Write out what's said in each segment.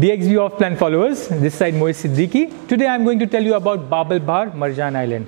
DXB off plan followers, this side Moez Siddiqui. Today I'm going to tell you about Bab Al Bahar, Marjan Island.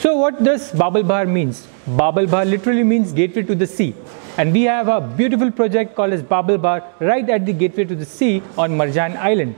So what does Bab Al Bahar means? Bab Al Bahar literally means gateway to the sea. And we have a beautiful project called as Bab Al Bahar right at the gateway to the sea on Marjan Island.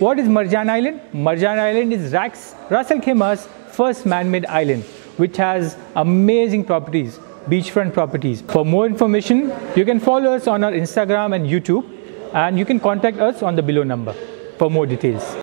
What is Marjan Island? Marjan Island is Ras Al Khaimah's first man-made island, which has amazing properties, beachfront properties. For more information, you can follow us on our Instagram and YouTube and you can contact us on the below number for more details.